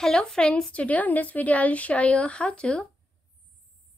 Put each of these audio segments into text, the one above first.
Hello friends, today in this video I'll show you how to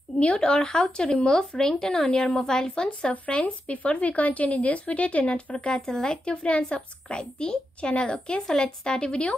mute or how to remove ringtone on your mobile phone. So friends, before we continue this video, do not forget to like the video and subscribe the channel. Okay, so let's start the video.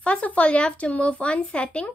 First of all, you have to move on setting,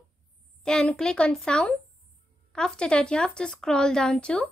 then click on sound. After that, you have to scroll down to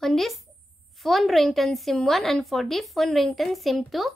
on this phone ringtone sim 1 and for the phone ringtone sim 2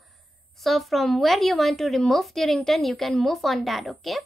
so from where you want to remove the ringtone, you can move on that, okay?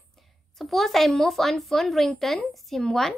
Suppose I move on phone ringtone, SIM 1.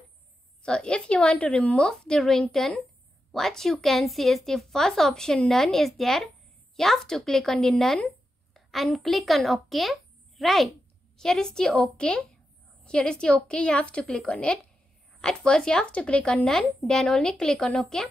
So if you want to remove the ringtone, what you can see is the first option none is there. You have to click on the none and click on OK. Right. Here is the OK. Here is the OK. You have to click on it. At first you have to click on none. Then only click on OK.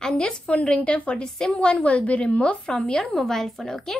And this phone ringtone for the SIM 1 will be removed from your mobile phone. Okay.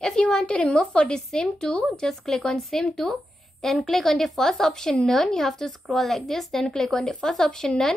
If you want to remove for the SIM 2, just click on SIM 2. Then click on the first option none. You have to scroll like this. Then click on the first option none.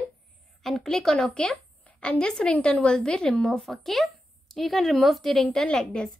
And click on OK. And this ringtone will be removed. Okay. You can remove the ringtone like this.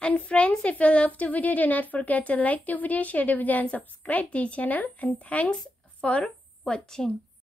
And friends, if you love the video, do not forget to like the video, share the video and subscribe the channel. And thanks for watching.